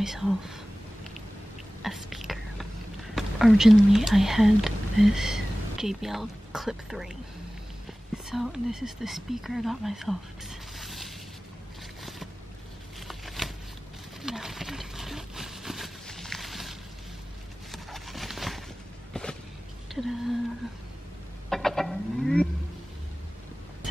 Myself a speaker. Originally I had this JBL Clip 3. So this is the speaker I got myself. Now. Ta-da!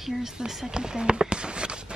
Here's the second thing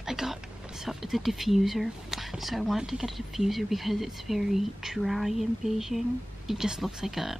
I got. So it's a diffuser. So I wanted to get a diffuser because it's very dry in Beijing. It just looks like a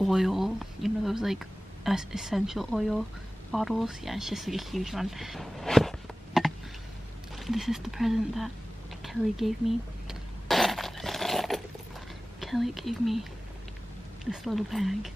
oil, you know those like essential oil bottles. Yeah, it's just like a huge one. This is the present that Kelly gave me. Kelly gave me this little bag.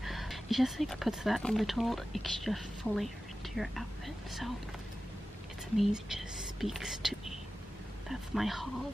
It just like puts that little extra flair to your outfit. So it's amazing. It just speaks to me. That's my haul.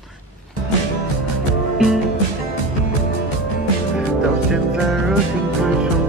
Are for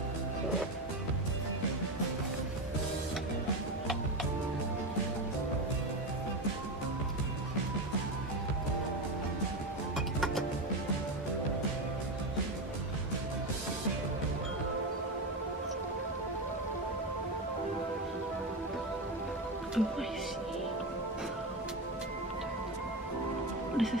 This is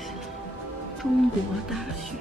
中国大学。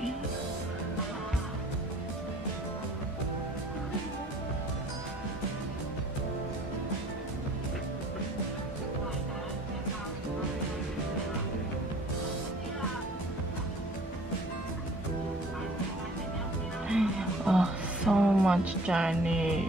Oh, so much Chinese.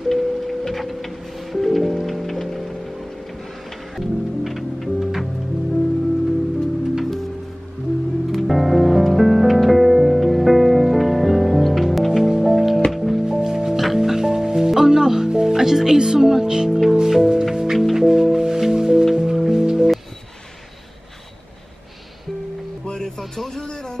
What if I told you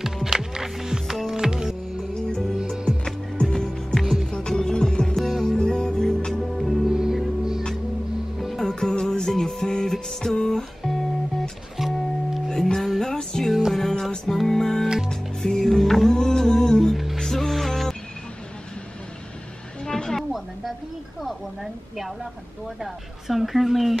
So I'm currently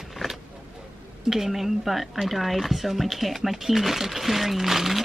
gaming, but I died, so my my teammates are carrying me.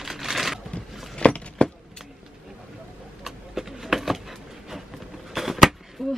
Ooh.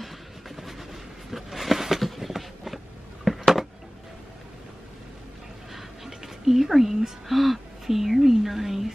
I think it's earrings. Very nice.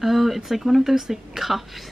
Oh, it's like one of those like cuffs.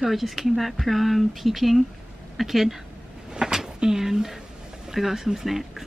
So I just came back from teaching a kid and I got some snacks.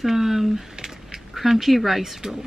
Some crunchy rice rolls.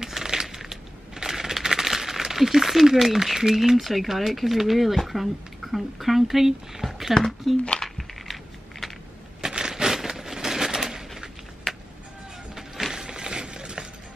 It just seemed very intriguing so I got it because I really like crun crun crunchy, crunchy.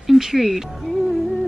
intrigued. Okay,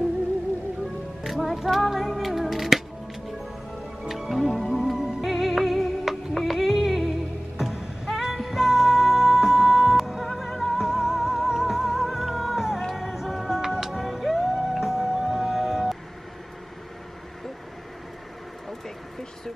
fish soup.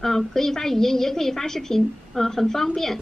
嗯、可以发语音，也可以发视频，嗯、很方便。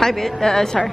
Hi, bit. Uh, sorry.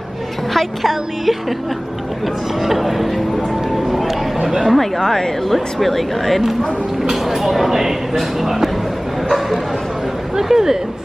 Hi, Kelly. Oh my god, it looks really good. Look at this.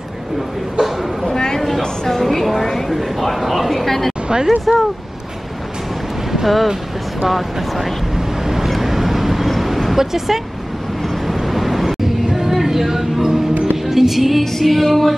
Why is it so... Oh, this fog, that's why. What you say? Then you you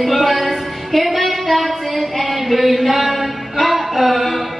listen close. Hear my thoughts in every note. Uh-oh.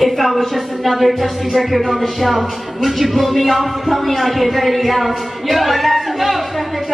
If I was just another dusty record on the shelf, would you pull me off and tell me like everybody else? Yo, I got some stuff that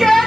got.